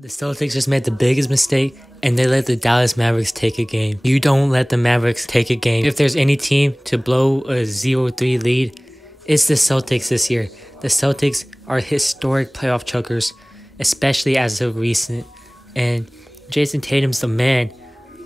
The Celtics just made the biggest mistake and they let the Dallas Mavericks take a game. You don't let the Mavericks take a game. If there's any team to blow a 0-3 lead, it's the Celtics this year. The Celtics are historic playoff chokers, especially as of recent. And Jayson Tatum's the man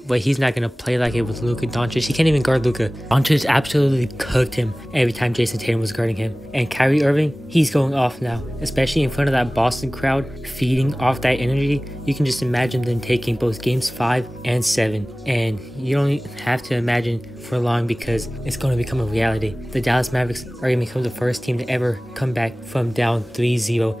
but he's not going to play like it with Luka Doncic. He can't even guard Luka. Doncic absolutely cooked him every time Jayson Tatum was guarding him. And Kyrie Irving, he's going off now, especially in front of that Boston crowd, feeding off that energy. You can just imagine them taking both games five and seven. And you don't have to imagine for long because it's going to become a reality. The Dallas Mavericks are going to become the first team to ever come back from down 3-0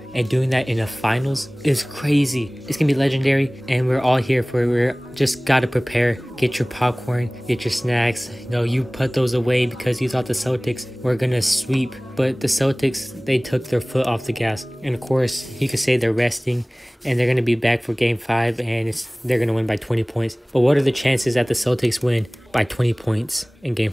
and doing that in the finals is crazy. It's going to be legendary and we're all here for it. We're just got to prepare. Get your popcorn, get your snacks. You know, you put those away because you thought the Celtics were going to sweep but the Celtics, they took their foot off the gas. And of course, you could say they're resting and they're going to be back for game five and it's, they're going to win by 20 points. But what are the chances that the Celtics win by 20 points in game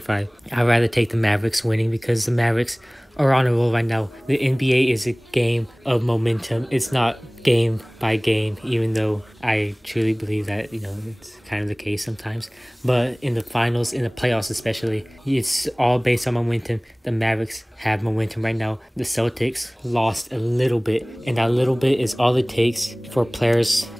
five? I'd rather take the Mavericks winning because the Mavericks are on a roll right now. The NBA is a game of momentum. It's not game by game, even though I truly believe that, you know, it's kind of the case sometimes. But in the finals, in the playoffs especially, it's all based on momentum. The Mavericks have momentum right now. The Celtics lost a little bit, and that little bit is all it takes for players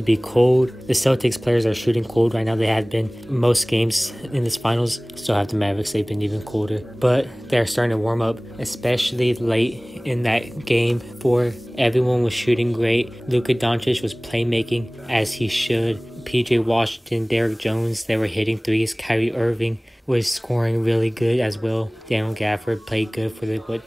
to be cold. The Celtics players are shooting cold right now. They have been most games in this finals. Still have the Mavericks, they've been even colder. But they're starting to warm up, especially late in that game four. Everyone was shooting great. Luka Doncic was playmaking as he should. PJ Washington, Derrick Jones, they were hitting threes. Kyrie Irving was scoring really good as well. Daniel Gafford played good for the what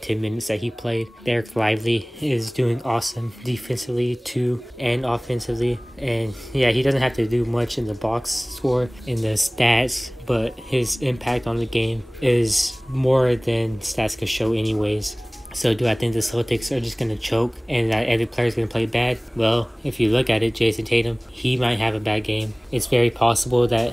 10 minutes that he played. Dereck Lively is doing awesome defensively too and offensively. And yeah, he doesn't have to do much in the box score in the stats, but his impact on the game is more than stats could show anyways. So do I think the Celtics are just going to choke and that every player is going to play bad? Well, if you look at it, Jayson Tatum, he might have a bad game. It's very possible that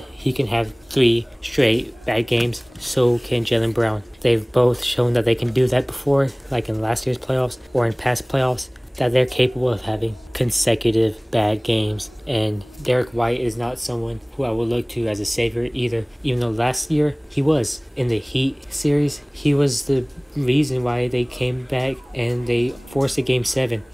he can have three straight bad games. So can Jaylen Brown. They've both shown that they can do that before, like in last year's playoffs or in past playoffs that they're capable of having consecutive bad games. And Derrick White is not someone who I would look to as a savior either. Even though last year he was in the Heat series, he was the reason why they came back and they forced a game seven.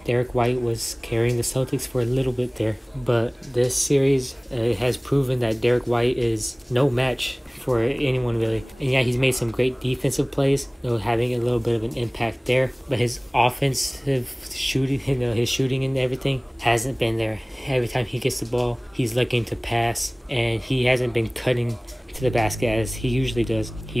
Derrick White was carrying the Celtics for a little bit there, but this series uh, has proven that Derrick White is no match for anyone really. And yeah, he's made some great defensive plays, you know, having a little bit of an impact there. But his offensive shooting, you know, his shooting and everything hasn't been there. Every time he gets the ball, he's looking to pass, and he hasn't been cutting to the basket as he usually does. He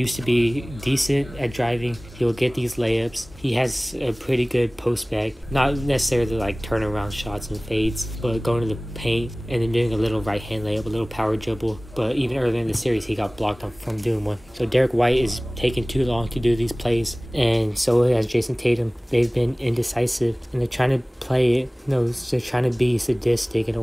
used to be decent at driving. He'll get these layups. He has a pretty good post back. Not necessarily like turnaround shots and fades, but going to the paint and then doing a little right hand layup, a little power dribble. But even earlier in the series, he got blocked from doing one. So Derrick White is taking too long to do these plays, and so has Jayson Tatum. They've been indecisive and they're trying to play it. You know, they're trying to be sadistic in a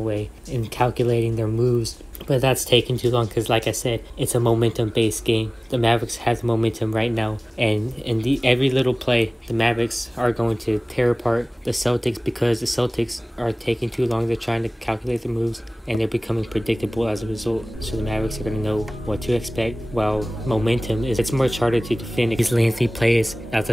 way and calculating their moves but that's taking too long because, like I said, it's a momentum-based game. The Mavericks have the momentum right now, and in the every little play, the Mavericks are going to tear apart the Celtics because the Celtics are taking too long. They're trying to calculate the moves, and they're becoming predictable as a result. So the Mavericks are going to know what to expect. While momentum is, it's much harder to defend these lengthy plays as the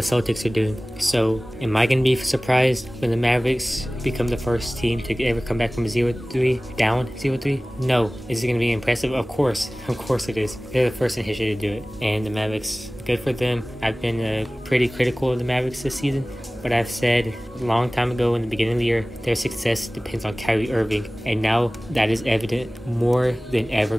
Celtics are doing. So, am I going to be surprised when the Mavericks become the first team to ever come back from 0-3 down 0-3? No. Is it going to be impressive? Of course, of course it is. They're the first in history to do it, and the Mavericks, good for them. I've been uh, pretty critical of the Mavericks this season, but I've said long time ago in the beginning of the year, their success depends on Kyrie Irving, and now that is evident more than ever.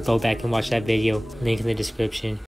Go back and watch that video, link in the description.